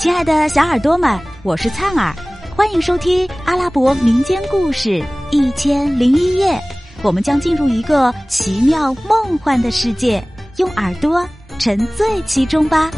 亲爱的小耳朵们，我是灿儿，欢迎收听阿拉伯民间故事《一千零一夜》。我们将进入一个奇妙梦幻的世界，用耳朵沉醉其中吧。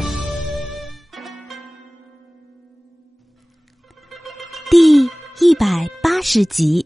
第一百八十集，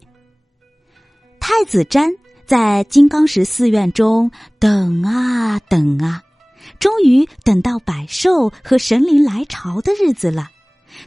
太子瞻在金刚石寺院中等啊等啊。终于等到百兽和神灵来朝的日子了，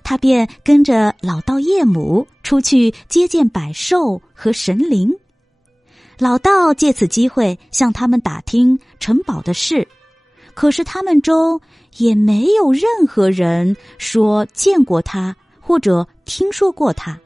他便跟着老道叶母出去接见百兽和神灵。老道借此机会向他们打听城堡的事，可是他们中也没有任何人说见过他或者听说过他。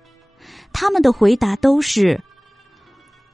他们的回答都是：“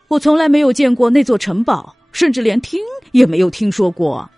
我从来没有见过那座城堡，甚至连听也没有听说过。”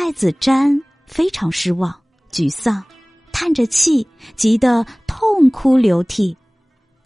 太子瞻非常失望、沮丧，叹着气，急得痛哭流涕。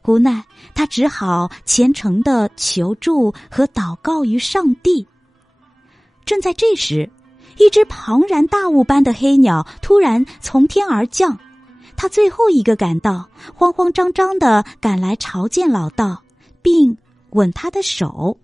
无奈，他只好虔诚的求助和祷告于上帝。正在这时，一只庞然大物般的黑鸟突然从天而降，他最后一个赶到，慌慌张张的赶来朝见老道，并吻他的手。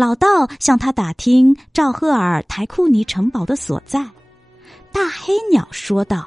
老道向他打听赵赫尔台库尼城堡的所在，大黑鸟说道：“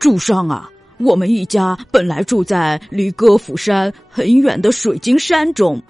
主上啊，我们一家本来住在离歌府山很远的水晶山中。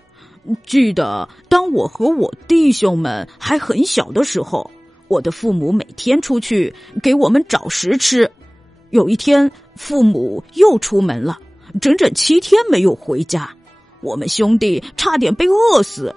记得当我和我弟兄们还很小的时候，我的父母每天出去给我们找食吃。有一天，父母又出门了，整整七天没有回家，我们兄弟差点被饿死。”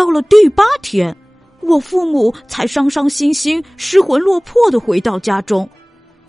到了第八天，我父母才伤伤心心、失魂落魄的回到家中。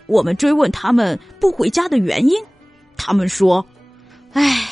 我们追问他们不回家的原因，他们说：“唉，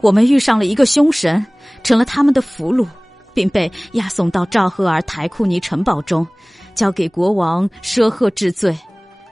我们遇上了一个凶神，成了他们的俘虏，并被押送到赵赫尔台库尼城堡中，交给国王舍赫治罪。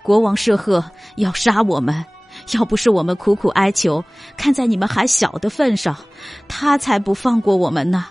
国王舍赫要杀我们，要不是我们苦苦哀求，看在你们还小的份上，他才不放过我们呢。”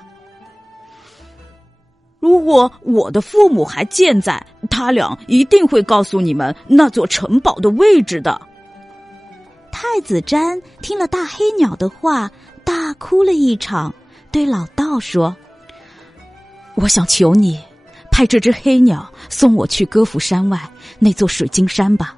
如果我的父母还健在，他俩一定会告诉你们那座城堡的位置的。太子瞻听了大黑鸟的话，大哭了一场，对老道说：“我想求你，派这只黑鸟送我去歌府山外那座水晶山吧，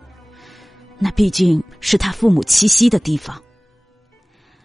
那毕竟是他父母栖息的地方。”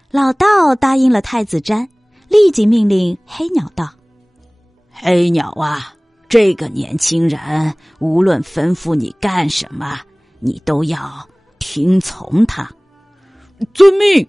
老道答应了太子瞻，立即命令黑鸟道。黑鸟啊，这个年轻人无论吩咐你干什么，你都要听从他。遵命。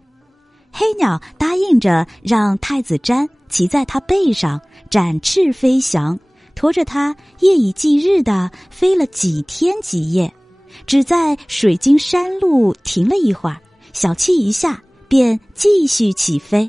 黑鸟答应着，让太子瞻骑在他背上，展翅飞翔，驮着他夜以继日的飞了几天几夜，只在水晶山路停了一会儿，小憩一下，便继续起飞。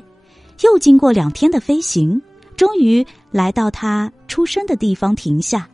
又经过两天的飞行。终于来到他出生的地方停下，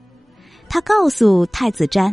他告诉太子瞻：“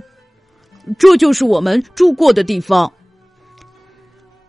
这就是我们住过的地方。”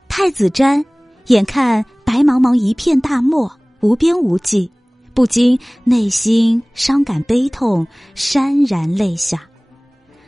太子瞻眼看白茫茫一片大漠，无边无际，不禁内心伤感悲痛，潸然泪下。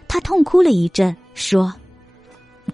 他痛哭了一阵，说：“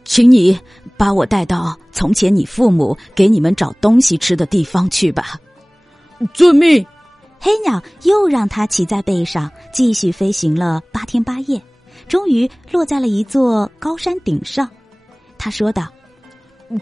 请你把我带到从前你父母给你们找东西吃的地方去吧。”遵命。黑鸟又让它骑在背上，继续飞行了八天八夜，终于落在了一座高山顶上。他说道：“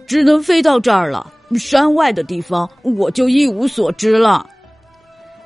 只能飞到这儿了，山外的地方我就一无所知了。”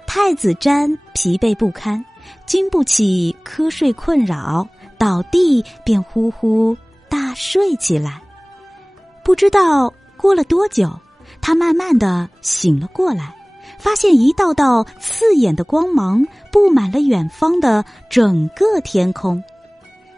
太子瞻疲惫不堪，经不起瞌睡困扰，倒地便呼呼大睡起来。不知道过了多久，他慢慢的醒了过来。发现一道道刺眼的光芒布满了远方的整个天空，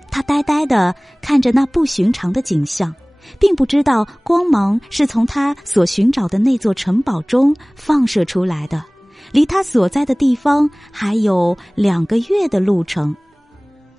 他呆呆的看着那不寻常的景象，并不知道光芒是从他所寻找的那座城堡中放射出来的，离他所在的地方还有两个月的路程。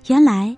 原来，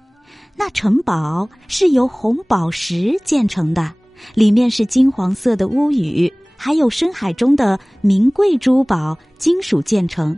那城堡是由红宝石建成的，里面是金黄色的屋宇。还有深海中的名贵珠宝、金属建成，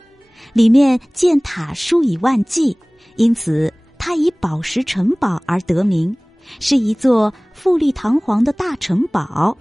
里面建塔数以万计，因此它以宝石城堡而得名，是一座富丽堂皇的大城堡。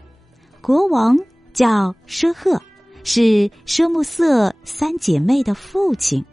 国王叫奢赫，是奢木色三姐妹的父亲。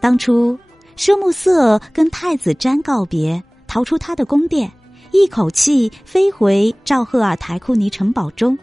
当初，奢木色跟太子詹告别，逃出他的宫殿，一口气飞回赵赫尔台库尼城堡中，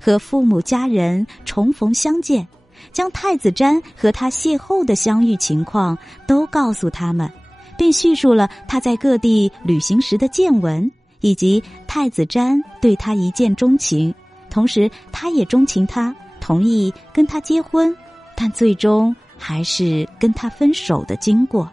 和父母家人重逢相见。将太子詹和他邂逅的相遇情况都告诉他们，并叙述了他在各地旅行时的见闻，以及太子詹对他一见钟情，同时他也钟情他，同意跟他结婚，但最终还是跟他分手的经过。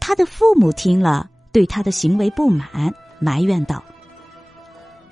他的父母听了，对他的行为不满，埋怨道：“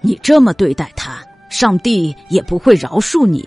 你这么对待他，上帝也不会饶恕你。”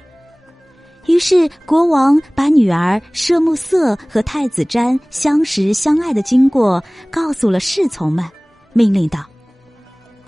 于是，国王把女儿舍木色和太子詹相识相爱的经过告诉了侍从们，命令道：“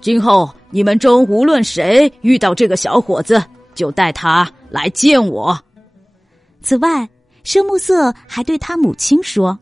今后你们中无论谁遇到这个小伙子，就带他来见我。”此外，舍木色还对他母亲说：“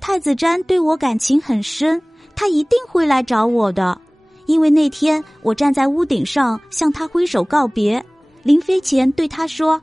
太子詹对我感情很深，他一定会来找我的，因为那天我站在屋顶上向他挥手告别，临飞前对他说。”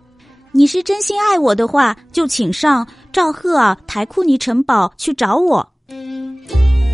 你是真心爱我的话，就请上赵赫尔台库尼城堡去找我。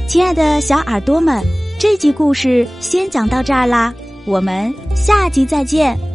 亲爱的小耳朵们，这集故事先讲到这儿啦，我们下集再见。